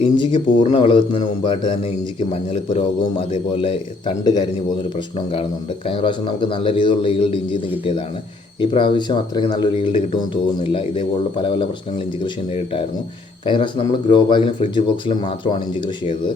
ഇഞ്ചിക്ക് പൂർണ വിളവെത്തുന്നതിന് മുമ്പായിട്ട് തന്നെ ഇഞ്ചിക്ക് മഞ്ഞളിപ്പ് രോഗവും അതേപോലെ തണ്ട് കരിഞ്ഞു പോകുന്നൊരു പ്രശ്നവും കാണുന്നുണ്ട്. കഴിഞ്ഞ പ്രാവശ്യം നമുക്ക് നല്ല രീതിയിലുള്ള ഈൽഡ് ഇഞ്ചിയിൽ നിന്ന് കിട്ടിയതാണ്. ഈ പ്രാവശ്യം അത്രയ്ക്ക് നല്ലൊരു ഈൽഡ് കിട്ടുമെന്ന് തോന്നുന്നില്ല. ഇതേപോലുള്ള പല പല പ്രശ്നങ്ങൾ ഇഞ്ചി കൃഷി നേരിട്ടായിരുന്നു. കഴിഞ്ഞ പ്രാവശ്യം നമ്മൾ ഗ്രോ ബാഗിലും ഫ്രിഡ്ജ് ബോക്സിലും മാത്രമാണ് ഇഞ്ചി കൃഷി ചെയ്തത്.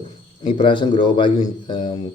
ഈ പ്രാവശ്യം ഗ്രോ ബാഗും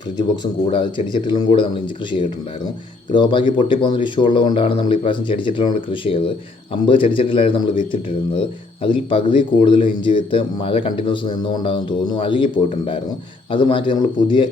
ഫ്രിഡ്ജ് ബോക്സും കൂടാതെ ചെടിച്ചട്ടിലും കൂടെ നമ്മൾ ഇഞ്ചി കൃഷി ചെയ്തിട്ടുണ്ടായിരുന്നു. ഗ്രോ ബാഗ് പൊട്ടിപ്പോകുന്നൊരു ഇഷ്യൂ ഉള്ളതുകൊണ്ടാണ് നമ്മൾ ഈ പ്രാവശ്യം ചെടിച്ചട്ടിലും കൃഷി ചെയ്തത്. അമ്പത് ചെടിച്ചട്ടിലായിരുന്നു നമ്മൾ വിത്തിട്ടിരുന്നത്. അതിൽ പകുതി കൂടുതലും ഇഞ്ചി വിത്ത് മഴ കണ്ടിന്യൂസ് നിന്നുകൊണ്ടാണെന്ന് തോന്നുന്നു അഴുകി പോയിട്ടുണ്ടായിരുന്നു. അത് മാറ്റി നമ്മൾ പുതിയ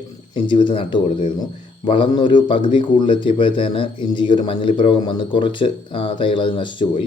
ഇഞ്ചി വിത്ത് നട്ടു കൊടുത്തിരുന്നു. വളർന്നൊരു പകുതി കൂടുതലെത്തിയപ്പോഴത്തേന് ഇഞ്ചിക്ക് ഒരു മഞ്ഞളിപ്പ് രോഗം വന്ന് കുറച്ച് തൈകൾ അത് നശിച്ചു പോയി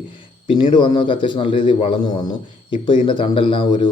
പിന്നീട് വന്നൊക്കെ അത്യാവശ്യം നല്ല രീതിയിൽ വളർന്നു വന്നു. ഇപ്പോൾ ഇതിന്റെ തണ്ടെല്ലാം ഒരു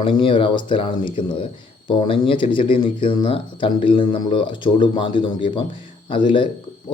ഉണങ്ങിയ ഒരവസ്ഥയിലാണ് നിൽക്കുന്നത്. അപ്പോൾ ഉണങ്ങിയ ചെടിച്ചട്ടിയിൽ നിൽക്കുന്ന തണ്ടിൽ നിന്ന് നമ്മൾ ചുവട് മാന്തി നോക്കിയപ്പം അതിൽ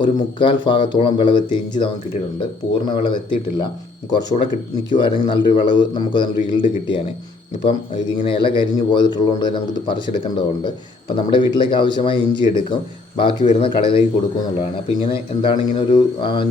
ഒരു മുക്കാൽ ഭാഗത്തോളം വിളവെത്തി ഇഞ്ചി തവണ കിട്ടിയിട്ടുണ്ട്. പൂർണ വിളവ് എത്തിയിട്ടില്ല കുറച്ചുകൂടെ കിട്ടി നിൽക്കുമായിരുന്നെങ്കിൽ നല്ലൊരു വിളവ് നമുക്ക് നല്ലൊരു ഈൽഡ് കിട്ടിയാണ് ഇപ്പം ഇതിങ്ങനെ ഇല കരിഞ്ഞു പോയിട്ടുള്ളതുകൊണ്ട് തന്നെ നമുക്കിത് പറിച്ചെടുക്കേണ്ടതുണ്ട്. അപ്പം നമ്മുടെ വീട്ടിലേക്ക് ആവശ്യമായ ഇഞ്ചി എടുക്കും. ബാക്കി വരുന്ന കടയിലേക്ക് കൊടുക്കും എന്നുള്ളതാണ്. അപ്പോൾ ഇങ്ങനെ എന്താണ് ഇങ്ങനെ ഒരു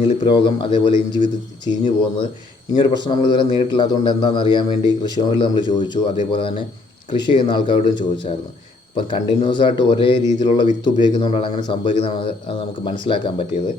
ഞെളിപ്പ് രോഗം അതേപോലെ ഇഞ്ചി വിത്ത് ചീഞ്ഞു പോകുന്നത്. ഇങ്ങനൊരു പ്രശ്നം നമ്മൾ ഇതുവരെ നേരിട്ടില്ലാത്തതുകൊണ്ട് എന്താണെന്ന് അറിയാൻ വേണ്ടി കൃഷിഭവനിൽ നമ്മൾ ചോദിച്ചു. അതേപോലെ തന്നെ കൃഷി ചെയ്യുന്ന ആൾക്കാരോടും ചോദിച്ചായിരുന്നു. അപ്പം കണ്ടിന്യൂസ് ആയിട്ട് ഒരേ രീതിയിലുള്ള വിത്ത് ഉപയോഗിക്കുന്നതുകൊണ്ടാണ് അങ്ങനെ സംഭവിക്കുന്നത് അത് നമുക്ക് മനസ്സിലാക്കാൻ പറ്റിയത്.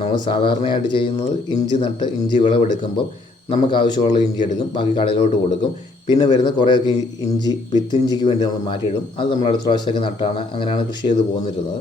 നമ്മൾ സാധാരണയായിട്ട് ചെയ്യുന്നത് ഇഞ്ചി നട്ട് ഇഞ്ചി വിളവെടുക്കുമ്പോൾ നമുക്ക് ആവശ്യമുള്ള ഇഞ്ചി എടുക്കും ബാക്കി കടയിലോട്ട് കൊടുക്കും. പിന്നെ വരുന്ന കുറേയൊക്കെ ഇഞ്ചി വിത്ത് ഇഞ്ചിക്ക് വേണ്ടി നമ്മൾ മാറ്റിയിടും. അത് നമ്മൾ അടുത്ത പ്രാവശ്യമൊക്കെ നട്ടാണ് അങ്ങനെയാണ് കൃഷി ചെയ്ത് പോന്നിരുന്നത്.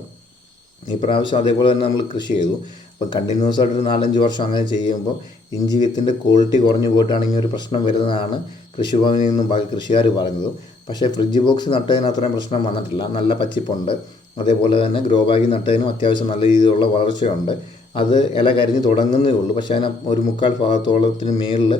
ഈ പ്രാവശ്യം അതേപോലെ തന്നെ നമ്മൾ കൃഷി ചെയ്തു. അപ്പോൾ കണ്ടിന്യൂസ് ആയിട്ട് ഒരു നാലഞ്ച് വർഷം അങ്ങനെ ചെയ്യുമ്പോൾ ഇഞ്ചി വിത്തിന്റെ ക്വാളിറ്റി കുറഞ്ഞു പോയിട്ടാണെങ്കിൽ ഒരു പ്രശ്നം വരുന്നതാണ്. കൃഷിഭവനിൽ നിന്നും ബാക്കി കൃഷിക്കാർ പറഞ്ഞത് പക്ഷേ ഫ്രിഡ്ജ് ബോക്സ് നട്ടതിന് അത്രയും പ്രശ്നം വന്നിട്ടില്ല. നല്ല പച്ചിപ്പുണ്ട്. അതേപോലെ തന്നെ ഗ്രോ ബാഗിൽ നട്ടതിനും അത്യാവശ്യം നല്ല രീതിയിലുള്ള വളർച്ചയുണ്ട്. അത് ഇല കരിഞ്ഞ് തുടങ്ങുന്നേ ഉള്ളൂ. പക്ഷേ അതിന് ഒരു മുക്കാൽ ഭാഗത്തോളത്തിന് മേളിൽ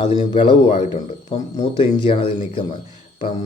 അതിന് വിളവുമായിട്ടുണ്ട്. ഇപ്പം മൂത്ത ഇഞ്ചിയാണ് അതിൽ നിൽക്കുന്നത്. ഇപ്പം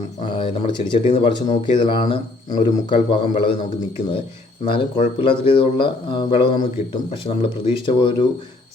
നമ്മൾ ചെടിച്ചട്ടിയിൽ നിന്ന് പറിച്ചു നോക്കിയതിലാണ് ഒരു മുക്കാൽ ഭാഗം വിളവ് നമുക്ക് നിൽക്കുന്നത്. എന്നാലും കുഴപ്പമില്ലാത്ത രീതിയിലുള്ള വിളവ് നമുക്ക് കിട്ടും. പക്ഷെ നമ്മൾ പ്രതീക്ഷിച്ച ഒരു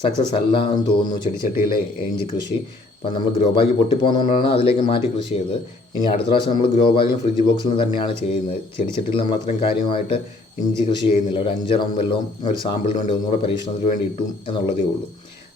സക്സസ് അല്ല എന്ന് തോന്നുന്നു ചെടിച്ചട്ടിയിലെ ഇഞ്ചി കൃഷി. അപ്പം നമ്മൾ ഗ്രോ ബാഗ് പൊട്ടിപ്പോകുന്നതുകൊണ്ടാണ് അതിലേക്ക് മാറ്റി കൃഷി ചെയ്തത്. ഇനി അടുത്ത പ്രാവശ്യം നമ്മൾ ഗ്രോ ബാഗിലും ഫ്രിഡ്ജ് ബോക്സിലും തന്നെയാണ് ചെയ്യുന്നത്. ചെടിച്ചട്ടിയിൽ നമ്മൾ അത്രയും കാര്യമായിട്ട് ഇഞ്ചി കൃഷി ചെയ്യുന്നില്ല. ഒരു അഞ്ചെണ്ണം വല്ലതും ഒരു സാമ്പിളിന് വേണ്ടി ഒന്നുകൂടെ പരീക്ഷണത്തിന് വേണ്ടി ഇട്ടും എന്നുള്ളതേ ഉള്ളൂ.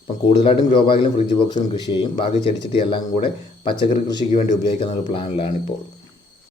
അപ്പം കൂടുതലായിട്ടും ഗ്രോ ബാഗിലും ഫ്രിഡ്ജ് ബോക്സിലും കൃഷി ചെയ്യും. ബാക്കി ചെടിച്ചട്ടി എല്ലാം കൂടെ പച്ചക്കറി കൃഷിക്ക് വേണ്ടി ഉപയോഗിക്കുന്ന ഒരു പ്ലാനിലാണ് ഇപ്പോൾ.